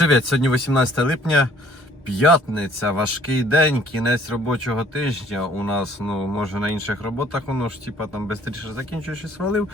Привіт, сьогодні 18 липня, п'ятниця, важкий день, кінець робочого тижня. У нас, ну, може на інших роботах воно ж типа там швидше закінчуєш і свалив.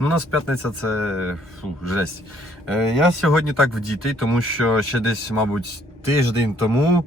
Ну, у нас п'ятниця це фу, жесть. Е, я сьогодні так вдітий, тому що ще десь, мабуть, тиждень тому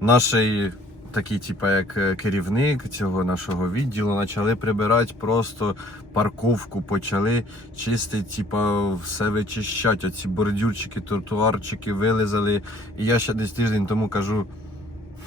нашій такий, типа, як е, керівник цього нашого відділу, почали прибирати просто парковку, почали чистити, типа, все вичищати. Оці бордюрчики, тротуарчики вилизали. І я ще десь тиждень тому кажу: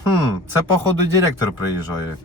хм, це походу директор приїжджає.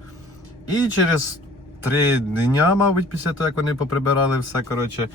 І через три дня, мабуть, після того, як вони поприбирали все, коротше,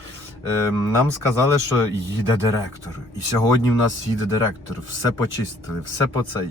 ем, нам сказали, що їде директор. І сьогодні в нас їде директор. Все почистили, все по цей.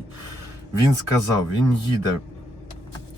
Він сказав, він їде.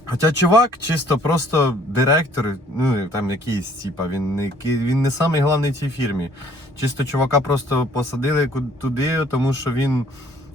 Хоча чувак, чисто просто директор, ну там якийсь, типа, він не він не самий головний в цій фірмі. Чисто чувака просто посадили туди, тому що він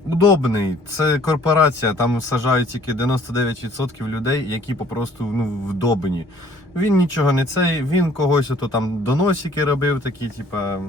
удобний. Це корпорація, там сажають тільки 99% людей, які попросту ну, вдобні. Він нічого не цей, він когось ото там доносики робив, такі, типа.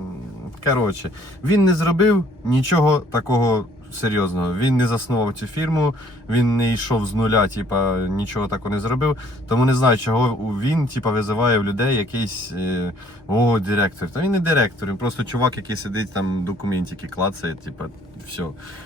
Коротше, він не зробив нічого такого серйозного. Він не заснував цю фірму, він не йшов з нуля, типа, нічого такого не зробив. Тому не знаю, чого він типа, визиває в людей якийсь е, о, директор. Та він не директор, він просто чувак, який сидить там документики клацає, типа, все.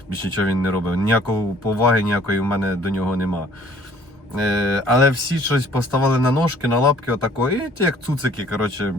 Більше нічого він не робив. Ніякої поваги, ніякої в мене до нього нема. Е, але всі щось поставили на ножки, на лапки, отако, і ті як цуцики, коротше,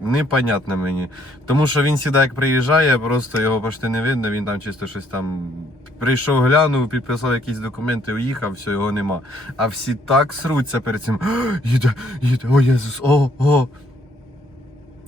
непонятно мені. Тому що він сюди, як приїжджає, просто його почти не видно, він там чисто щось там прийшов, глянув, підписав якісь документи, уїхав, все, його нема. А всі так сруться перед цим. Їде, їде, о Єсус, о, о.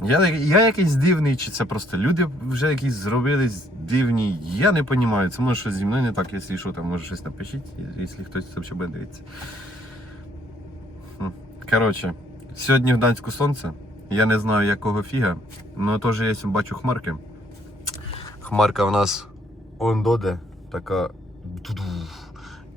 Я, я якийсь дивний, чи це просто люди вже якісь зробились дивні. Я не розумію. Це може щось зі мною не так, якщо що, там може щось напишіть, якщо хтось це буде дивитися. Коротше, сьогодні в Данську сонце. Я не знаю якого фіга, але теж є, бачу хмарки. Хмарка в нас ондоде, така.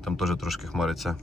Там теж трошки хмариться.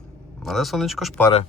Але сонечко шпаре.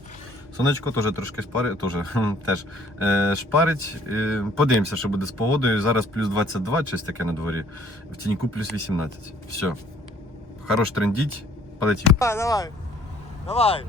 Сонечко теж трошки шпарить, теж, теж е, шпарить. Е, подивимося, що буде з погодою. Зараз плюс 22, щось таке на дворі. В тіньку плюс 18. Все. Хорош трендіть. Полетів. Давай, давай. Давай.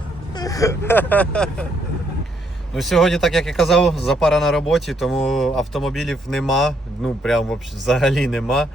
Ну сьогодні, так як я казав, запара на роботі, тому автомобілів нема. Ну прям взагалі нема.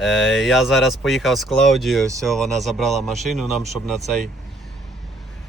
Е, я зараз поїхав з Клаудією, вона забрала машину нам, щоб на цей.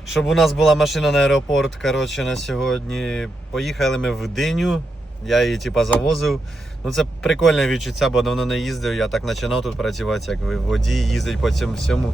Щоб у нас була машина на аеропорт коротше, на сьогодні. Поїхали ми в Диню. Я її типа завозив. Ну це прикольне відчуття, бо давно не їздив. Я так починав тут працювати, як водій, їздить по цьому всьому.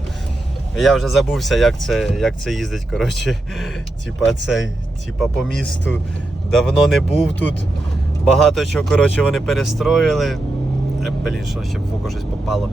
Я вже забувся, як це, як це їздить, коротше. Типа цей, типа по місту. Давно не був тут. Багато чого, коротше, вони перестроїли. Е, Блін, що ще в око щось попало.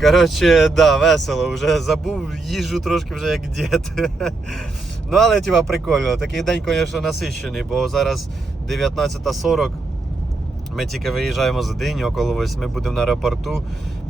Коротше, да, весело, вже забув, їжджу трошки вже як дід. Ну, але типа прикольно. Такий день, звісно, насищений, бо зараз 19.40. Ми тільки виїжджаємо з Дині, около 8 будемо на аеропорту,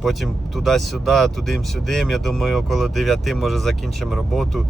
потім туди-сюди, туди-сюди. Я думаю, около 9 може закінчимо роботу.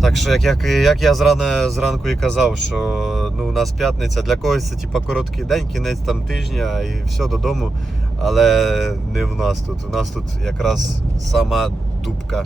Так що, як, як, як я зрана, зранку і казав, що ну, у нас п'ятниця, для когось це типа, короткий день, кінець там тижня і все додому. Але не в нас тут. У нас тут якраз сама дубка.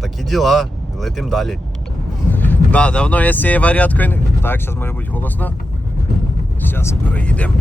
Такі діла, летим далі. Да, давно я цією варіаткою. Так, зараз може бути голосно. Зараз проїдемо.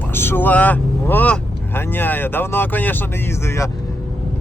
Пошла. О, ганяє. Давно, звісно, не їздив я.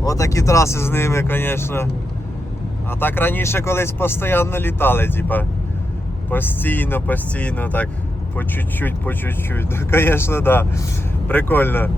Отакі траси з ними, звісно. А так раніше колись постійно літали, типа. Постійно, постійно, так. По чуть-чуть, по чуть-чуть. Ну, звісно, да. Прикольно.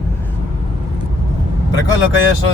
Прикольно, звісно.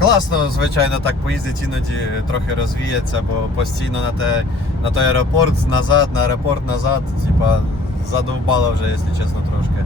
Класно, звичайно, так поїздити іноді трохи розвіється, бо постійно на те, на той аеропорт назад, на аеропорт назад, типа задовбало вже, якщо чесно, трошки.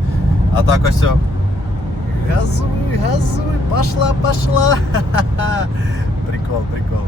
А так ось. о, Газуй, газуй, пошла, пошла. Прикол, прикол.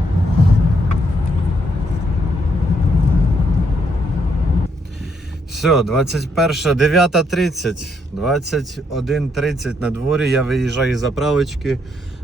Все, 21, 9.30, 21.30 на дворі. Я виїжджаю з заправочки.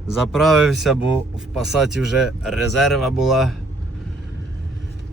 Заправився, бо в пасаті вже резерва була.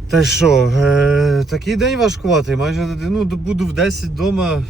Та що, е, такий день важкуватий, майже ну, буду в 10 вдома.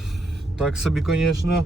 Так собі, звісно,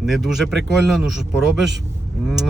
не дуже прикольно, ну що поробиш.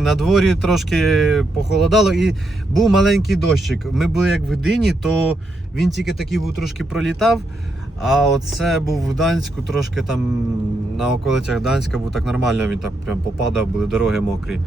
На дворі трошки похолодало і був маленький дощик. Ми були як в Дині, то він тільки такий був трошки пролітав. А оце був в Данську, трошки там на околицях Данська був так нормально, він так прям попадав, були дороги мокрі.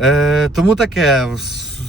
Е, тому таке,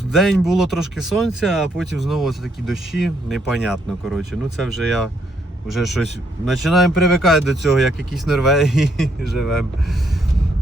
день було трошки сонця, а потім знову це такі дощі, непонятно. Коротше. Ну це вже я вже щось починаємо привикати до цього, як якісь Норвегії живемо.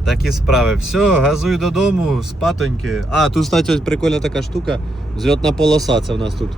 Такі справи. Все, газуй додому, спатоньки. А, тут, кстати, прикольна така штука. Зльотна полоса, це в нас тут.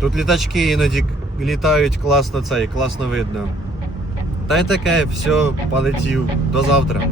Тут літачки іноді літають класно це і класно видно. Та й таке, все, полетів. До завтра.